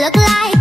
look like